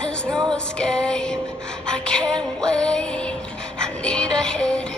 There's no escape. I can't wait. I need a hit.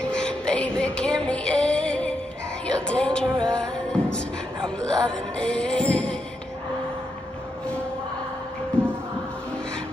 Baby, give me it. You're dangerous. I'm loving it.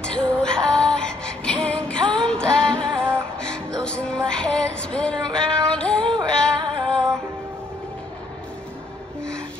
Too high, can't come down. Losing my head, spinning round and round.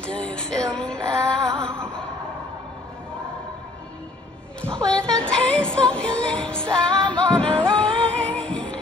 Do you feel me now? With a of your lips, I'm on a ride.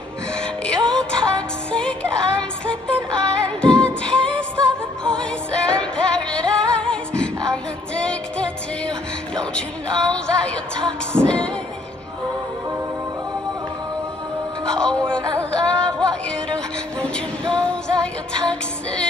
You're toxic, I'm slipping under. Taste of the poison paradise. I'm addicted to you. Don't you know that you're toxic? Oh, when I love what you do, don't you know that you're toxic?